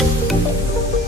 うん。